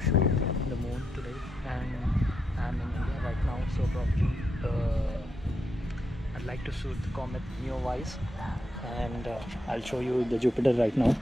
to shoot the moon today. And I'm in India right now so probably uh, I'd like to shoot the comet Neowise. And uh, I'll show you the Jupiter right now.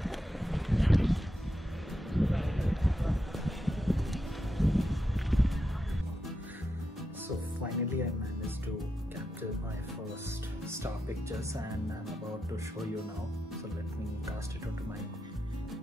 So finally I managed to capture my first star pictures and I'm about to show you now. So let me cast it onto my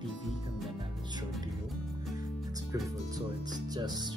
TV and then beautiful. So it's just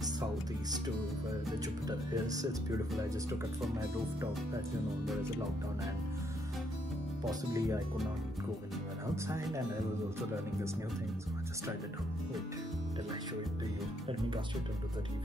southeast to where the Jupiter is. It's beautiful. I just took it from my rooftop as you know there is a lockdown and possibly I could not go anywhere outside and I was also learning this new thing so I just tried it. Out wait till I show it to you. Let me cast it onto the TV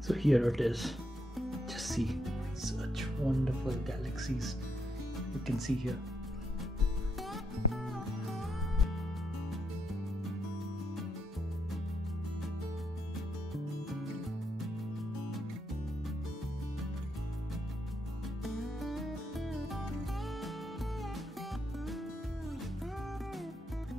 so here it is. Just see such wonderful galaxies. You can see here